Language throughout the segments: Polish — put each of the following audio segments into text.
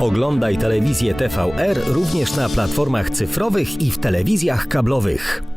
Oglądaj telewizję TVR również na platformach cyfrowych i w telewizjach kablowych.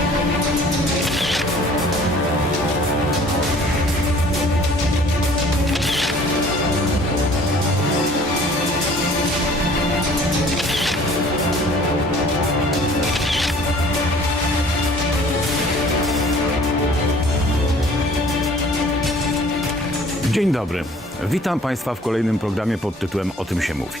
Dzień dobry. Witam Państwa w kolejnym programie pod tytułem O tym się mówi.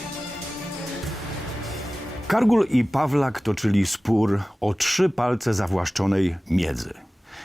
Kargul i Pawlak toczyli spór o trzy palce zawłaszczonej miedzy.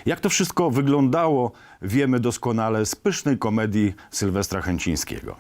Jak to wszystko wyglądało, wiemy doskonale z pysznej komedii Sylwestra Chęcińskiego.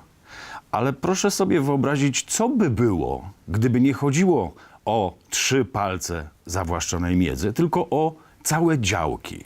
Ale proszę sobie wyobrazić, co by było, gdyby nie chodziło o trzy palce zawłaszczonej miedzy, tylko o całe działki.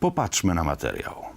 Popatrzmy na materiał.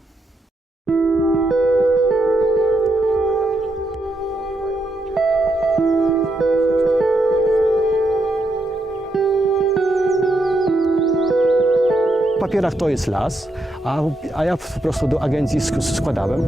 Papierach to jest las, a, a ja po prostu do agencji sk- składałem,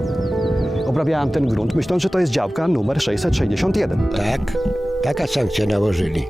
obrabiałem ten grunt, myśląc, że to jest działka numer 661. Tak, taka sankcja nałożyli.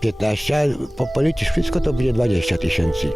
15, a po, policzysz wszystko, to będzie 20 tysięcy.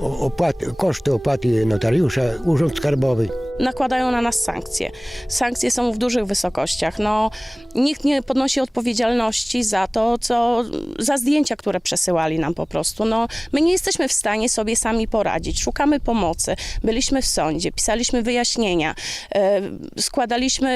Opłaty, koszty opłaty notariusza, urząd skarbowy. Nakładają na nas sankcje. Sankcje są w dużych wysokościach. No, nikt nie podnosi odpowiedzialności za to, co, za zdjęcia, które przesyłali nam po prostu. No, my nie jesteśmy w stanie sobie sami poradzić. Szukamy pomocy. Byliśmy w sądzie, pisaliśmy wyjaśnienia, e, składaliśmy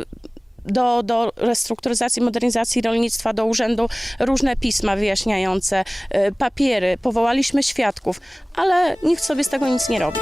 e, do, do restrukturyzacji, modernizacji rolnictwa, do urzędu różne pisma wyjaśniające, e, papiery, powołaliśmy świadków, ale nikt sobie z tego nic nie robi.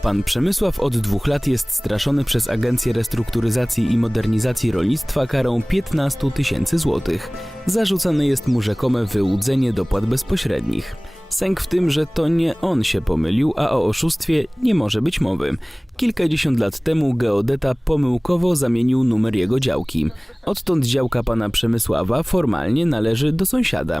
Pan Przemysław od dwóch lat jest straszony przez Agencję Restrukturyzacji i Modernizacji Rolnictwa karą 15 tysięcy złotych. Zarzucane jest mu rzekome wyłudzenie dopłat bezpośrednich. Sęk w tym, że to nie on się pomylił, a o oszustwie nie może być mowy. Kilkadziesiąt lat temu geodeta pomyłkowo zamienił numer jego działki. Odtąd działka pana Przemysława formalnie należy do sąsiada,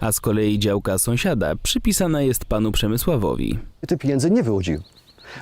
a z kolei działka sąsiada przypisana jest panu Przemysławowi. Te pieniędzy nie wyłudził.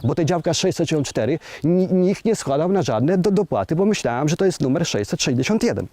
Bo te działka 664 ni- nikt nie składał na żadne do, dopłaty, bo myślałem, że to jest numer 661.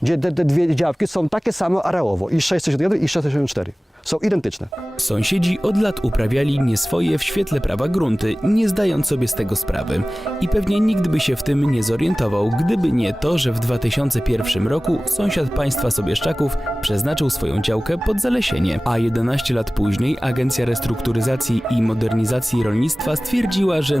Gdzie te, te dwie działki są takie samo areowo, i 661 i 664. Są identyczne. Sąsiedzi od lat uprawiali nieswoje w świetle prawa grunty, nie zdając sobie z tego sprawy. I pewnie nikt by się w tym nie zorientował, gdyby nie to, że w 2001 roku sąsiad państwa Sobieszczaków przeznaczył swoją działkę pod zalesienie, a 11 lat później Agencja Restrukturyzacji i Modernizacji Rolnictwa stwierdziła, że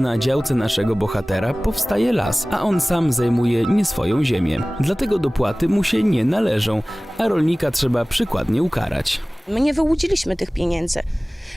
na działce naszego bohatera powstaje las, a on sam zajmuje nie swoją ziemię. Dlatego dopłaty mu się nie należą, a rolnika trzeba przykładnie ukarać. My nie wyłudziliśmy tych pieniędzy.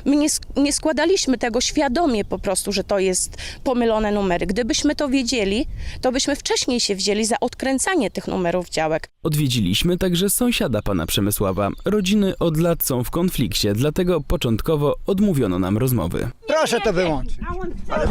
My nie, nie składaliśmy tego świadomie po prostu, że to jest pomylone numery. Gdybyśmy to wiedzieli, to byśmy wcześniej się wzięli za odkręcanie tych numerów działek. Odwiedziliśmy także sąsiada pana Przemysława. Rodziny od lat są w konflikcie, dlatego początkowo odmówiono nam rozmowy. Proszę to wyłączyć.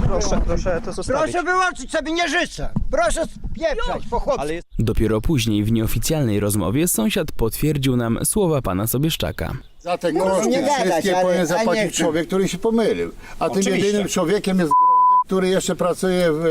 Proszę, proszę to zostawić. Proszę wyłączyć sobie nie życzę. Proszę spieprzać po chłopcu. Ale jest Dopiero później w nieoficjalnej rozmowie sąsiad potwierdził nam słowa pana Sobieszczaka. Za te No, koszty nie gadać, wszystkie ale- powinien a zapłacić chcę. człowiek, który się pomylił. A tym Oczywiście. jedynym człowiekiem jest Grądek, który jeszcze pracuje w...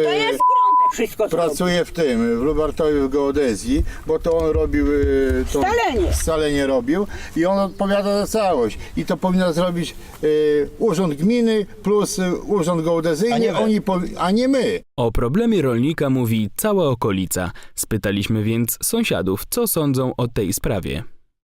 Wszystko Pracuje w tym, w Lubartowie w geodezji, bo to on robił... y, To Scalenie. Scalenie robił i on odpowiada za całość. I to powinno zrobić y, urząd gminy plus y, urząd geodezyjny, A nie oni powi- a nie my. O problemie rolnika mówi cała okolica. Spytaliśmy więc sąsiadów, co sądzą o tej sprawie.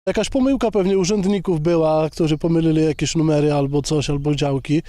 Jakaś pomyłka pewnie urzędników była, którzy pomylili jakieś numery albo coś, albo działki.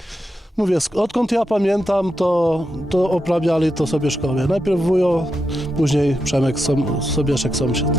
Mówię, odkąd ja pamiętam, to, to oprawiali to sobie szkoły. Najpierw wujo, później Przemek Som, Sobieszek sąsiad.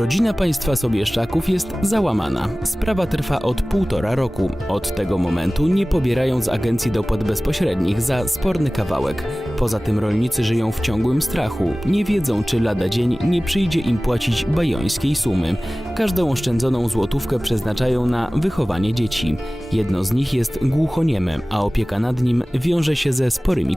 Rodzina państwa Sobieszczaków jest załamana. Sprawa trwa od półtora roku. Od tego momentu nie pobierają z agencji dopłat bezpośrednich za sporny kawałek. Poza tym rolnicy żyją w ciągłym strachu. Nie wiedzą, czy lada dzień nie przyjdzie im płacić bajońskiej sumy. Każdą oszczędzoną złotówkę przeznaczają na wychowanie dzieci. Jedno z nich jest głuchonieme, a opieka nad nim wiąże się ze sporymi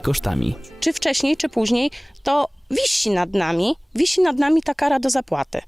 kosztami. Czy wcześniej, czy później, to wisi nad nami, wisi nad nami ta kara do zapłaty.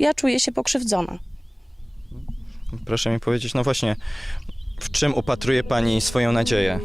Ja czuję się pokrzywdzona. Proszę mi powiedzieć, no właśnie, w czym upatruje pani swoją nadzieję?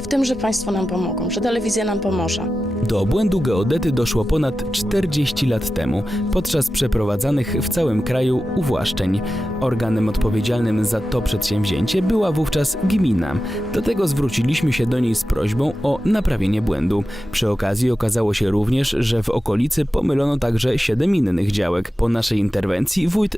W tym, że państwo nam pomogą, że telewizja nam pomoże. Do obłędu geodety doszło ponad 40 lat temu, podczas przeprowadzanych w całym kraju uwłaszczeń. Organem odpowiedzialnym za to przedsięwzięcie była wówczas gmina. Dlatego zwróciliśmy się do niej z prośbą o naprawienie błędu. Przy okazji okazało się również, że w okolicy pomylono także 7 innych działek. Po naszej interwencji wójt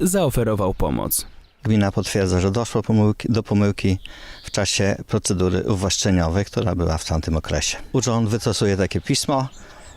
zaoferował pomoc. Gmina potwierdza, że doszło pomyłki, do pomyłki w czasie procedury uwłaszczeniowej, która była w tamtym okresie. Urząd wycofuje takie pismo,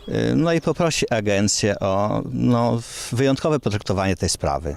y, no i poprosi agencję o no, wyjątkowe potraktowanie tej sprawy.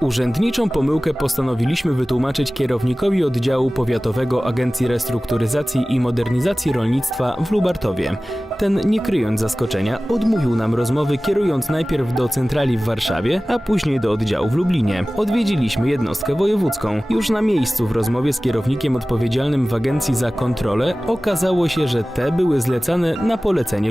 Urzędniczą pomyłkę postanowiliśmy wytłumaczyć kierownikowi oddziału powiatowego Agencji Restrukturyzacji i Modernizacji Rolnictwa w Lubartowie. Ten, nie kryjąc zaskoczenia, odmówił nam rozmowy, kierując najpierw do centrali w Warszawie, a później do oddziału w Lublinie. Odwiedziliśmy jednostkę wojewódzką. Już na miejscu w rozmowie z kierownikiem odpowiedzialnym w agencji za kontrolę okazało się, że te były zlecane na polecenie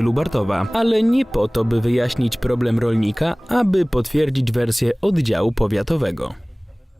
Lubartowa, ale nie po to, by wyjaśnić problem rolnika, aby potwierdzić wersję oddziału powiatowego.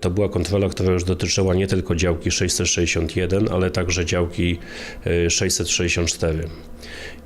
To była kontrola, która już dotyczyła nie tylko działki 661, ale także działki e, 664.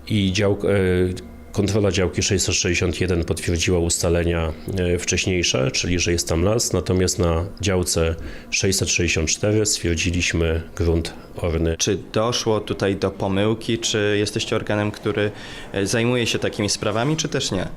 I dział, e, kontrola działki 661 potwierdziła ustalenia e, wcześniejsze, czyli że jest tam las, natomiast na działce 664 stwierdziliśmy grunt orny. Czy doszło tutaj do pomyłki, czy jesteście organem, który e, zajmuje się takimi sprawami, czy też nie?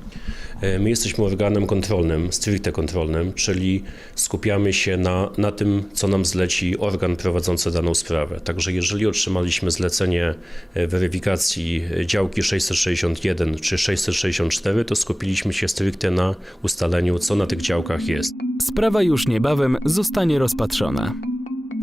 E, My jesteśmy organem kontrolnym, stricte kontrolnym, czyli skupiamy się na, na tym, co nam zleci organ prowadzący daną sprawę. Także jeżeli otrzymaliśmy zlecenie e, weryfikacji e, działki 661 czy 664, to skupiliśmy się stricte na ustaleniu, co na tych działkach jest. Sprawa już niebawem zostanie rozpatrzona.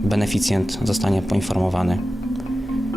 beneficjent zostanie poinformowany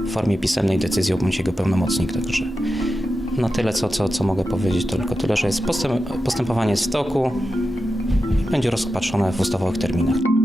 w formie pisemnej decyzji obądź jego pełnomocnik. Także na tyle, co, co, co mogę powiedzieć, to tylko tyle, że jest postęp, postępowanie jest w toku i będzie rozpatrzone w ustawowych terminach.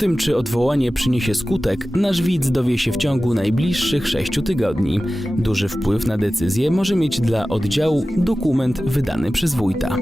Tym, czy odwołanie przyniesie skutek, nasz widz dowie się w ciągu najbliższych sześciu tygodni. Duży wpływ na decyzję może mieć dla oddziału dokument wydany przez wójta.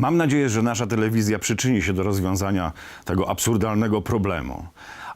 Mam nadzieję, że nasza telewizja przyczyni się do rozwiązania tego absurdalnego problemu.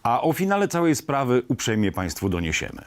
A o finale całej sprawy uprzejmie Państwu doniesiemy.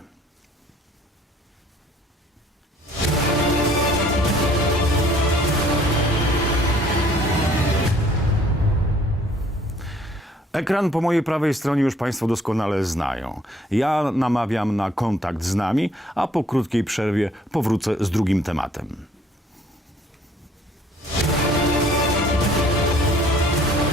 Ekran po mojej prawej stronie już Państwo doskonale znają. Ja namawiam na kontakt z nami, a po krótkiej przerwie powrócę z drugim tematem.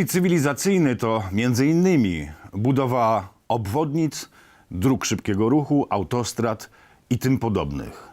Rozwój cywilizacyjny to innymi budowa obwodnic, dróg szybkiego ruchu, autostrad i tym podobnych.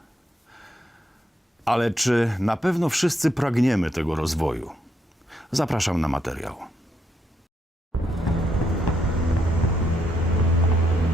Ale czy na pewno wszyscy pragniemy tego rozwoju? Zapraszam na materiał.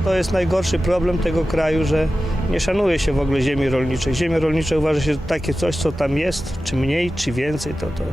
To jest najgorszy problem tego kraju, że nie szanuje się w ogóle ziemi rolniczej. Ziemia rolnicza uważa się za takie coś, co tam jest, czy mniej, czy więcej, to, to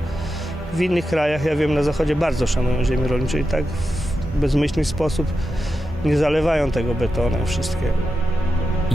w innych krajach, ja wiem, na zachodzie bardzo szanują ziemię rolniczą i tak w bezmyślny sposób nie zalewają tego betonem wszystkiego.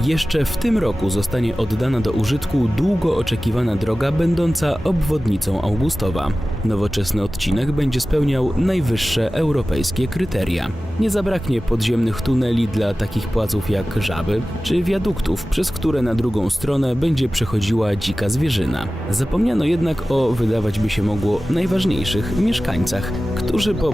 Jeszcze w tym roku zostanie oddana do użytku długo oczekiwana droga będąca obwodnicą Augustowa. Nowoczesny odcinek będzie spełniał najwyższe europejskie kryteria. Nie zabraknie podziemnych tuneli dla takich płaców jak żaby, czy wiaduktów, przez które na drugą stronę będzie przechodziła dzika zwierzyna. Zapomniano jednak o, wydawać by się mogło, najważniejszych mieszkańcach, którzy po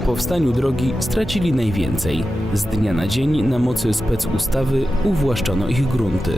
powstaniu drogi stracili najwięcej. Z dnia na dzień na mocy specustawy uwłaszczono ich grunty.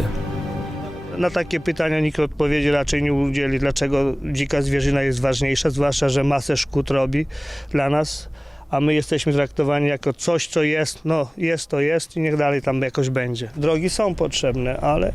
Na takie pytania nikt odpowiedzi raczej nie udzieli, dlaczego dzika zwierzyna jest ważniejsza, zwłaszcza, że masę szkód robi dla nas, a my jesteśmy traktowani jako coś, co jest, no jest to jest i niech dalej tam jakoś będzie. Drogi są potrzebne, ale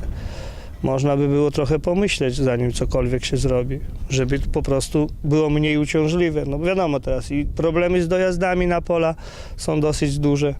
można by było trochę pomyśleć, zanim cokolwiek się zrobi, żeby po prostu było mniej uciążliwe. No wiadomo teraz i problemy z dojazdami na pola są dosyć duże.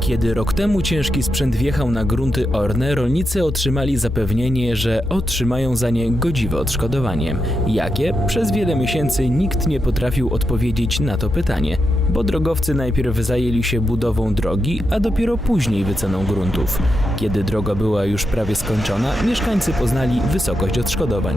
Kiedy rok temu ciężki sprzęt wjechał na grunty Orne, rolnicy otrzymali zapewnienie, że otrzymają za nie godziwe odszkodowanie. Jakie? Przez wiele miesięcy nikt nie potrafił odpowiedzieć na to pytanie, bo drogowcy najpierw zajęli się budową drogi, a dopiero później wyceną gruntów. Kiedy droga była już prawie skończona, mieszkańcy poznali wysokość odszkodowań.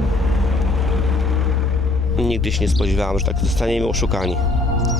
Nigdy się nie spodziewałem, że tak zostaniemy oszukani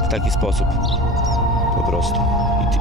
w taki sposób. Po prostu.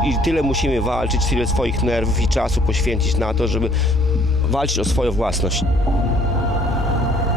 I, tyle musimy walczyć, tyle swoich nerwów i czasu poświęcić na to, żeby walczyć o swoją własność.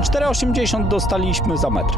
4,80 dostaliśmy za metr.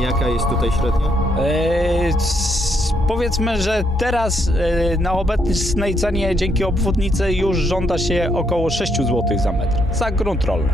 Jaka jest tutaj średnia? Eee, s- powiedzmy, że teraz e, na obecnej cenie dzięki obwodnicy już żąda się około 6 zł za metr. Za grunt rolny.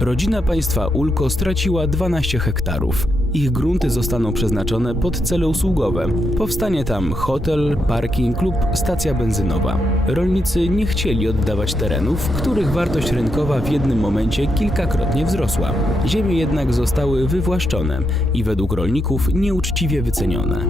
Rodzina państwa Ulko straciła 12 hektarów. Ich grunty zostaną przeznaczone pod cele usługowe. Powstanie tam hotel, parking lub stacja benzynowa. Rolnicy nie chcieli oddawać terenów, których wartość rynkowa w jednym momencie kilkakrotnie wzrosła. Ziemie jednak zostały wywłaszczone i według rolników nieuczciwie wycenione.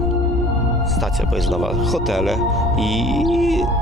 Stacja benzynowa, hotele i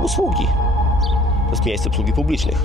usługi. To jest miejsce obsługi publicznych.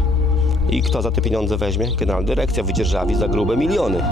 I kto za te pieniądze weźmie? Generalna dyrekcja wydzierżawi za grube miliony.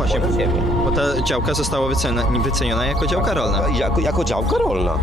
Właśnie, Może wiemy. bo ta działka została wyceniona, wyceniona jako działka rolna. Jako, jako działka rolna.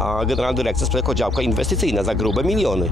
A generalna dyrekcja sprzedaje jako działka inwestycyjna za grube miliony.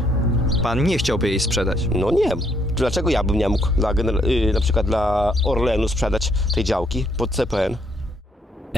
Pan nie chciałby jej sprzedać. No nie. Dlaczego ja bym nie mógł dla, gener- y, na przykład dla Orlenu sprzedać tej działki pod CPN?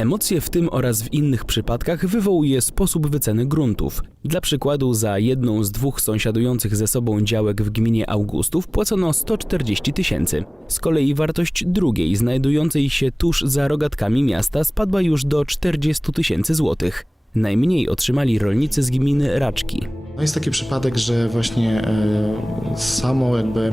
Emocje w tym oraz w innych przypadkach wywołuje sposób wyceny gruntów. Dla przykładu za jedną z dwóch sąsiadujących ze sobą działek w gminie Augustów płacono 140 tysięcy. Z kolei wartość drugiej, znajdującej się tuż za rogatkami miasta, spadła już do 40 tysięcy złotych. Najmniej otrzymali rolnicy z gminy Raczki. No jest taki przypadek, że właśnie e, samo jakby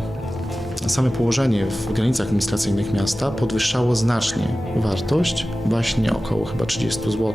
same położenie w granicach administracyjnych miasta podwyższało znacznie wartość, właśnie około chyba 30 zł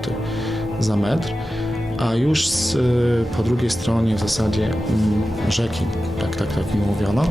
za metr, a już z, po drugiej stronie w zasadzie mm, rzeki, tak, tak, tak mi mówiono,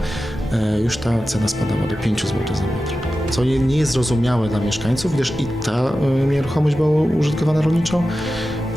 e, już ta cena spadała do 5 zł za metr. Co nie, jest zrozumiałe dla mieszkańców, gdyż i ta e, nieruchomość była użytkowana rolniczo,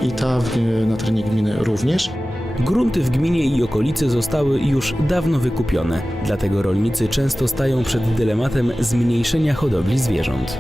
i ta na terenie gminy również. Grunty w gminie i okolicy zostały już dawno wykupione, dlatego rolnicy często stają przed dylematem zmniejszenia hodowli zwierząt.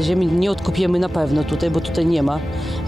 Ziemi nie odkupiemy na pewno tutaj, bo tutaj nie ma.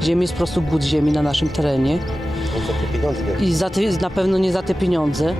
Ziemi jest po prostu głód ziemi na naszym terenie Za te pieniądze nie i za te, na pewno nie za te pieniądze.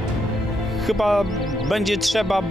Chyba będzie trzeba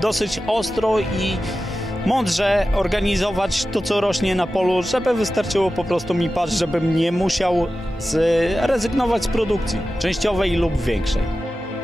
dosyć ostro i mądrze organizować to, co rośnie na polu, żeby wystarczyło po prostu mi paść, żebym nie musiał zrezygnować z produkcji częściowej lub większej.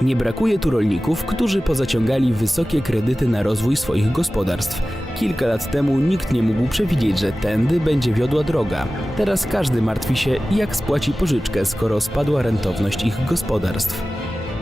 Nie brakuje tu rolników, którzy pozaciągali wysokie kredyty na rozwój swoich gospodarstw. Kilka lat temu nikt nie mógł przewidzieć, że tędy będzie wiodła droga. Teraz każdy martwi się, jak spłaci pożyczkę, skoro spadła rentowność ich gospodarstw.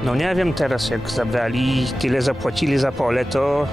No nie wiem teraz, jak zabrali i tyle zapłacili za pole, to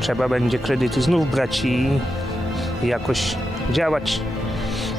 trzeba będzie kredyty znów brać i jakoś działać.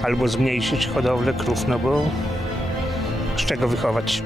Albo zmniejszyć hodowlę krów, no bo z czego wychować?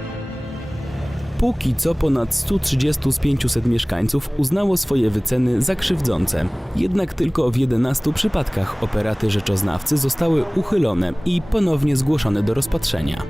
Póki co ponad 130 z 500 mieszkańców uznało swoje wyceny za krzywdzące. Jednak tylko w 11 przypadkach operaty rzeczoznawcy zostały uchylone i ponownie zgłoszone do rozpatrzenia.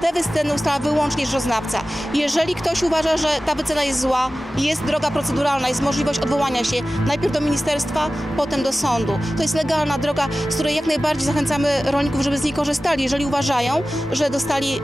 Te wyceny ustala wyłącznie rzeczoznawca. Jeżeli ktoś uważa, że ta wycena jest zła, jest droga proceduralna, jest możliwość odwołania się najpierw do ministerstwa, potem do sądu. To jest legalna droga, z której jak najbardziej zachęcamy rolników, żeby z niej korzystali, jeżeli uważają, że dostali yy,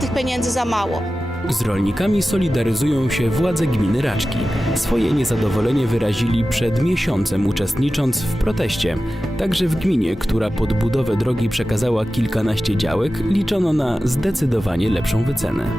tych pieniędzy za mało. Z rolnikami solidaryzują się władze gminy Raczki. Swoje niezadowolenie wyrazili przed miesiącem uczestnicząc w proteście. Także w gminie, która pod budowę drogi przekazała kilkanaście działek, liczono na zdecydowanie lepszą wycenę.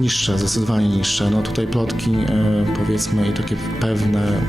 Niższe, zdecydowanie niższe. No tutaj plotki e, powiedzmy i takie pewne,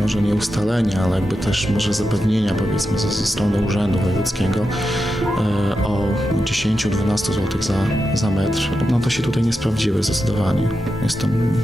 może nie ustalenia, ale jakby też może zapewnienia powiedzmy ze, ze strony Urzędu Wojewódzkiego e, o 10-12 zł za, za metr, no to się tutaj nie sprawdziły zdecydowanie. Jest to m,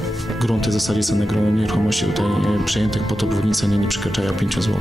grunty w zasadzie ceny nieruchomości tutaj e, przyjętych pod obwodnicę nie, nie przekraczają 5 zł.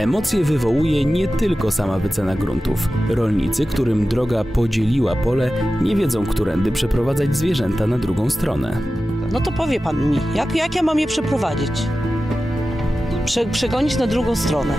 Emocje wywołuje nie tylko sama wycena gruntów. Rolnicy, którym droga podzieliła pole, nie wiedzą, którędy przeprowadzać zwierzęta na drugą stronę. No to powie pan mi, jak, jak ja mam je przeprowadzić? Prze, przegonić na drugą stronę.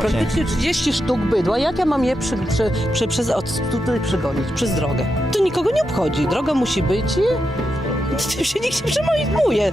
Praktycznie 30 sztuk bydła, jak ja mam je przy, prze, prze, przez, od, tutaj przegonić, przez drogę? To nikogo nie obchodzi, droga musi być i tym się nikt nie przejmuje.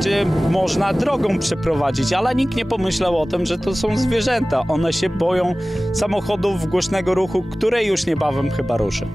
Będzie można drogą przeprowadzić, ale nikt nie pomyślał o tym, że to są zwierzęta. One się boją samochodów głośnego ruchu, które już niebawem chyba ruszy.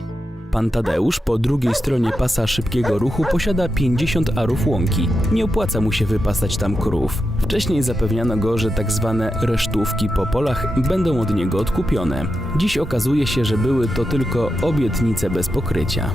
Pan Tadeusz po drugiej stronie pasa szybkiego ruchu posiada 50 arów łąki. Nie opłaca mu się wypasać tam krów. Wcześniej zapewniano go, że tak zwane resztówki po polach będą od niego odkupione. Dziś okazuje się, że były to tylko obietnice bez pokrycia.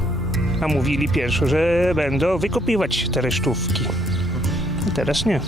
A mówili pierwszy, że będą wykupywać te resztówki. Teraz nie.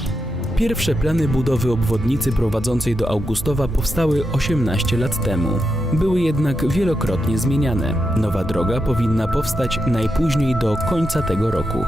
Pierwsze plany budowy obwodnicy prowadzącej do Augustowa powstały 18 lat temu. Były jednak wielokrotnie zmieniane. Nowa droga powinna powstać najpóźniej do końca tego roku.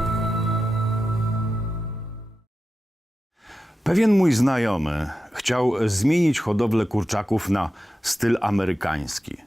Pewien mój znajomy chciał zmienić hodowlę kurczaków na styl amerykański.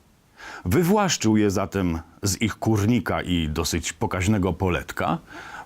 Wywłaszczył je zatem z ich kurnika i dosyć pokaźnego poletka,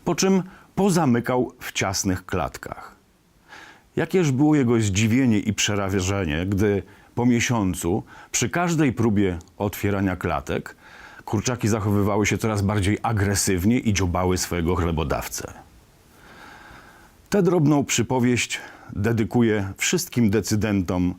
po czym pozamykał w ciasnych klatkach. Jakież było jego zdziwienie i przerażenie, gdy po miesiącu, przy każdej próbie otwierania klatek, kurczaki zachowywały się coraz bardziej agresywnie i dziobały swojego chlebodawcę. Tę drobną przypowieść dedykuję wszystkim decydentom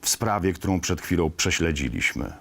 w sprawie, którą przed chwilą prześledziliśmy.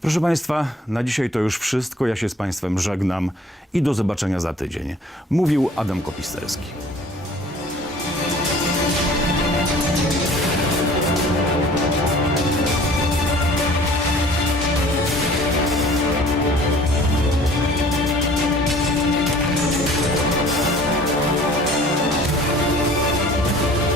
Proszę Państwa, na dzisiaj to już wszystko. Ja się z Państwem żegnam i do zobaczenia za tydzień. Mówił Adam Kopisterski.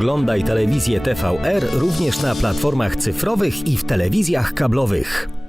Oglądaj telewizję TVR również na platformach cyfrowych i w telewizjach kablowych.